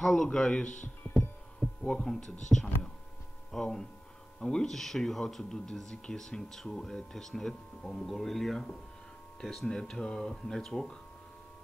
hello guys. Welcome to this channel. Um i'm going to show you how to do the zkSync to a testnet on gorilla testnet uh, network.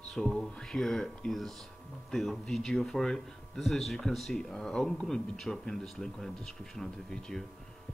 So here is the video for it. This is you can see uh, i'm going to be dropping this link on the description of the video.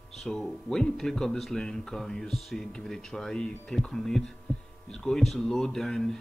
So when you click on this link uh, you see give it a try you click on it it's going to load and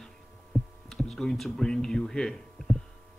it's going to bring you here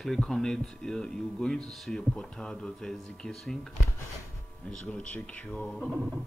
click on it uh, you're going to see a portal.zksync and it's going to check your,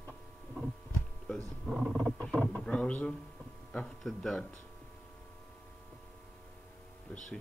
browser. After that let's see.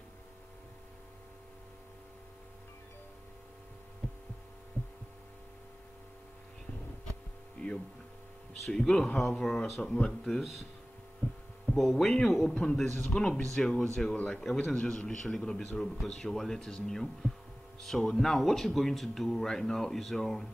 You so you're gonna have uh, something like this but when you open this it's gonna be zero zero. Like everything's just literally gonna be zero because your wallet is new. So now what you're going to do right now is um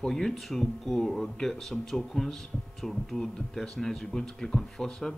for you to go or get some tokens to do the testnet you're going to click on faucet.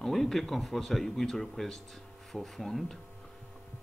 And when you click on faucet you're going to request for fund.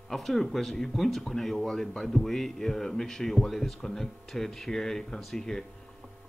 After request you're going to connect your wallet by the way. Uh, make sure your wallet is connected here. You can see here.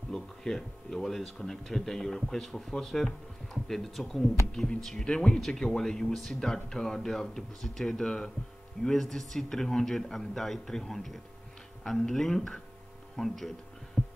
Look here your wallet is connected. Then you request for faucet then the token will be given to you. Then when you check your wallet you will see that uh, they have deposited uh, USDC 300 and DAI 300 and link 100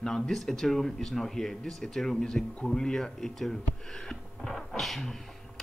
now this Ethereum is not here. This Ethereum is a Gorilla Ethereum.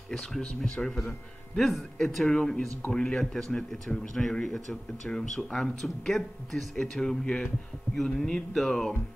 Excuse me sorry for that. This Ethereum is Gorilla testnet Ethereum. It's not a real Ethereum. So and to get this Ethereum here you need the um,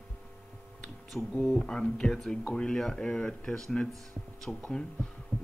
to go and get a Gorilla uh, testnet token.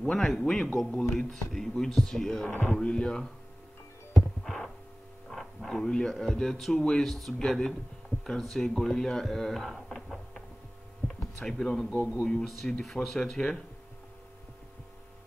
When I when you Google it, you're going to see uh, Gorilla. Gorilla. Uh, there are two ways to get it. You can say Gorilla. Uh, type it on Google. You will see the faucet here.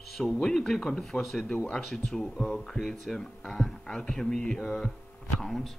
So when you click on the faucet, they will ask you to uh, create an, an Alchemy uh, account.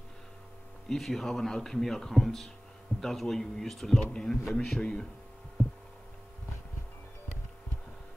If you have an Alchemy account, that's what you use to log in. Let me show you.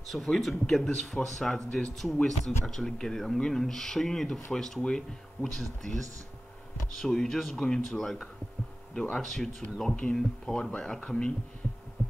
So for you to get this faucet there's two ways to actually get it. I'm going i'm showing you the first way which is this. So you're just going to like they'll ask you to log in powered by alchemy.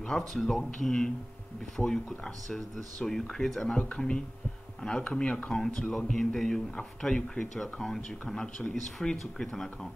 You have to log in before you could access this. So you create an alchemy an alchemy account to log in. Then you after you create your account you can actually it's free to create an account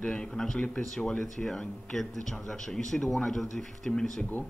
then you can actually paste your wallet here and get the transaction. You see the one i just did 15 minutes ago?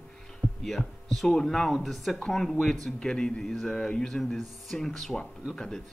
Yeah. So now the second way to get it is uh, using the SyncSwap. Look at it.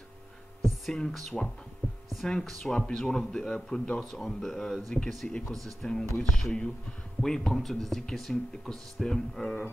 SyncSwap. Sync swap is one of the uh, products on the uh, zkc ecosystem. I'm going to show you. When you come to the zk ecosystem uh,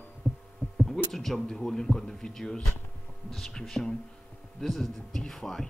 i'm going to drop the whole link on the videos description. This is the defi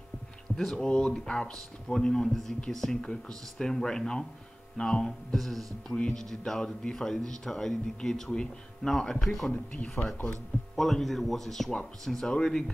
this is all the apps running on the zkSync ecosystem right now. Now this is bridge the DAO the DeFi the digital ID the gateway. Now I click on the DeFi because all I needed was a swap. Since I already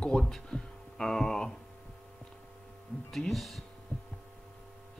got uh this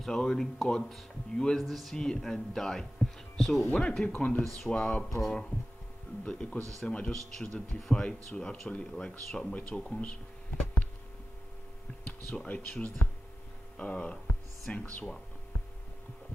so I already got USDC and DAI. So when I click on the swap uh, the ecosystem I just choose the DeFi to actually like swap my tokens so I choose uh, SyncSwap.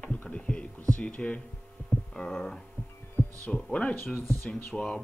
Look at it here. You could see it here. Uh, so when I choose SyncSwap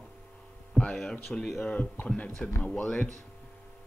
I actually uh, connected my wallet.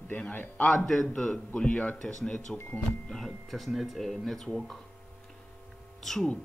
Then I added the Golia testnet token uh, testnet uh, network to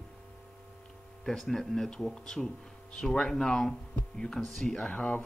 testnet network 2 so right now you can see I have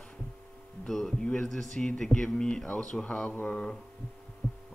the USDC they gave me I also have uh,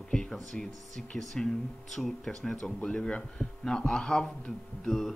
okay you can see it's zkSync 2 testnet on Goliria now I have the the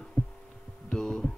the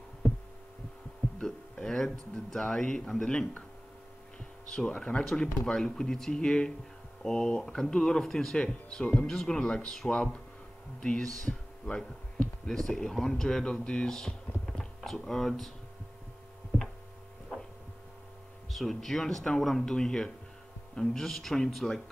the head the DAI and the link. So I can actually provide liquidity here or I can do a lot of things here. So I'm just gonna like swap these like let's say a hundred of these to add. So do you understand what I'm doing here? I'm just trying to like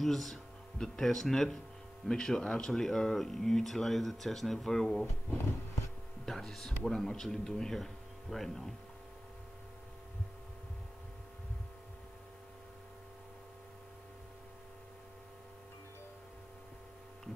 use the test net make sure I actually uh, utilize the test net very well. That is what I'm actually doing here right now.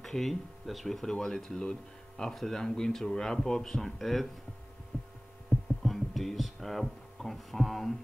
Okay let's wait for the wallet to load. After that I'm going to wrap up some ETH on this app confirm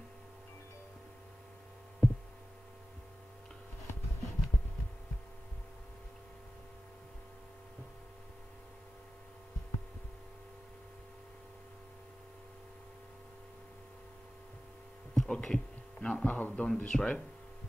okay now I have done this right?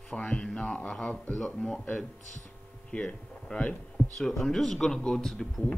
Fine now I have a lot more ETH here right? So I'm just gonna go to the pool.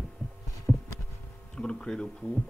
I'm gonna create a pool.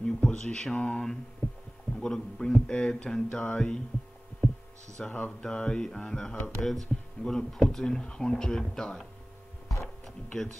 New position. I'm gonna bring ETH and DAI. Since I have DAI and I have ETH I'm gonna put in 100 DAI. You get?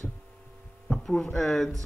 Approve ETH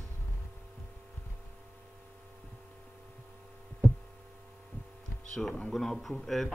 so I'm gonna approve it.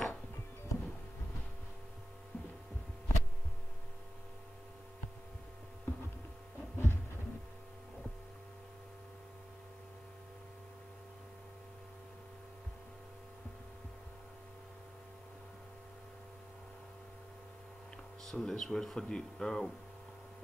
So let's wait for the uh,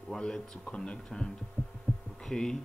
wallet to connect and okay.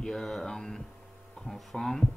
Yeah um confirm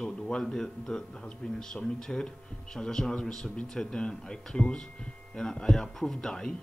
so the wallet that has been submitted transaction has been submitted then I close and I approve DAI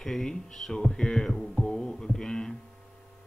okay so here we'll go again.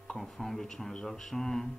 Confirm the transaction.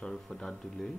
Sorry for that delay.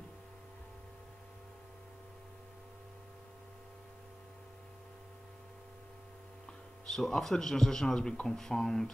So after the transaction has been confirmed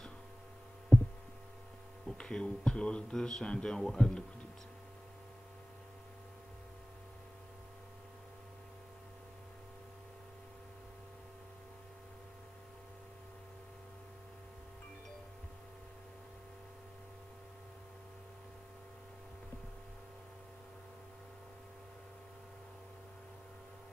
okay we'll close this and then we'll add liquidity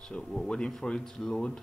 so we're waiting for it to load.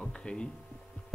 Okay.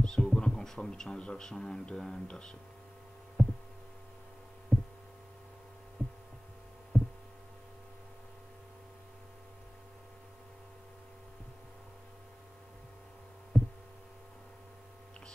So we're gonna confirm the transaction and uh, then that's it.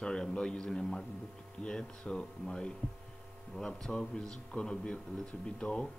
Sorry I'm not using a MacBook yet so my laptop is gonna be a little bit dull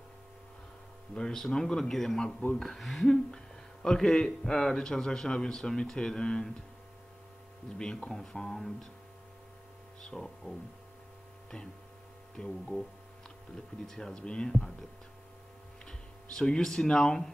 very soon I'm gonna get a MacBook. Okay uh, the transaction has been submitted and it's being confirmed. So oh damn there we go. The liquidity has been added. So you see now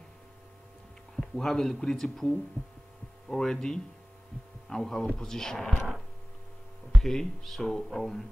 we have a liquidity pool already and we have a position. Okay so um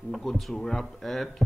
we'll go to wrap add.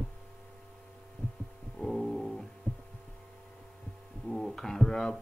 Oh can wrap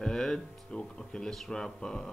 it okay let's wrap uh,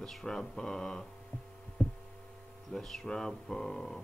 let's wrap uh, let's wrap uh,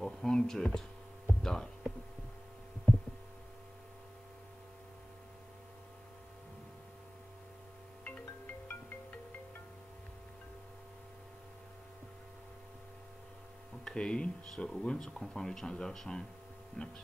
a hundred DAI okay so we're going to confirm the transaction next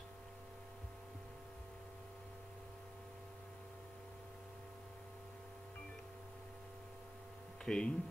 pain.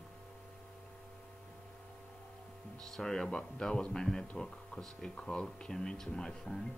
Sorry about that was my network because a call came into my phone.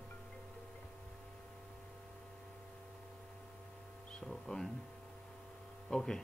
So um okay.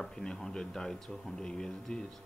And we're wrapping a 100 DAI to 100 USDs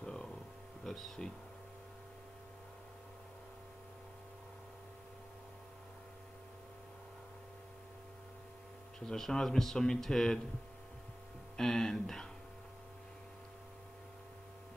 so let's see. Transaction has been submitted and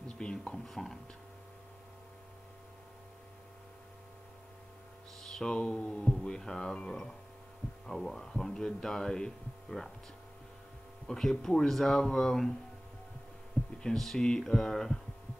is being confirmed. So we have uh, our 100 DAI wrapped okay pool reserve um, you can see uh,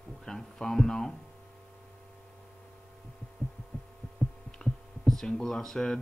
we can farm now. Single asset.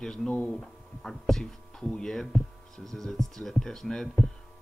There's no active pool yet. Since it's still a testnet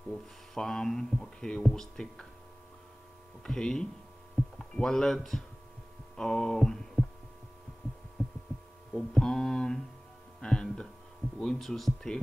we'll farm. Okay we'll stick. Okay. Wallet um open and going to stake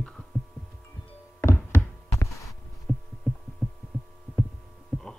oh,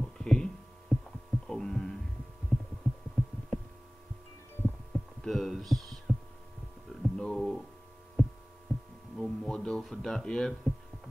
okay um there's no no model for that yet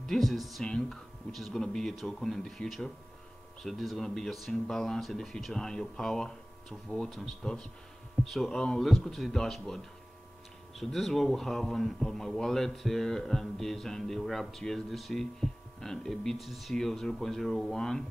this is sync which is going to be a token in the future. So this is going to be your sync balance in the future and your power to vote and stuff. So um let's go to the dashboard. So this is what we have on, on my wallet here and this and the wrapped USDC and a BTC of 0.01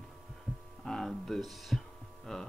and this uh,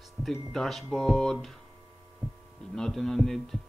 stick dashboard. There's nothing on it.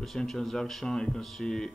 Recent transaction you can see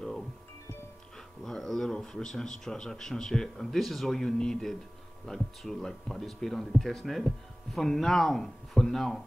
uh, a lot of recent transactions here and this is all you needed like to like participate on the testnet for now for now.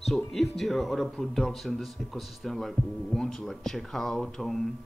So if there are other products in this ecosystem like we want to like check out um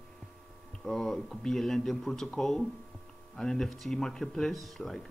uh it could be a lending protocol an nft marketplace like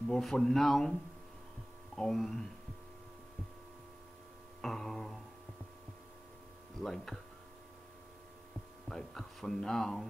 but for now um uh like like for now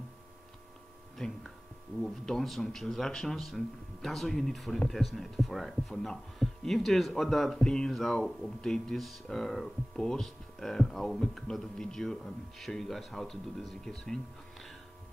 I think we've done some transactions and that's all you need for the testnet for right for now. If there's other things i'll update this uh, post and i'll make another video and show you guys how to do the zkSync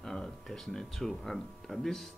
uh, testnet too. And, and this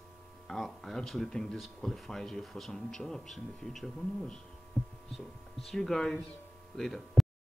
I, I actually think this qualifies you for some jobs in the future. Who knows? So see you guys later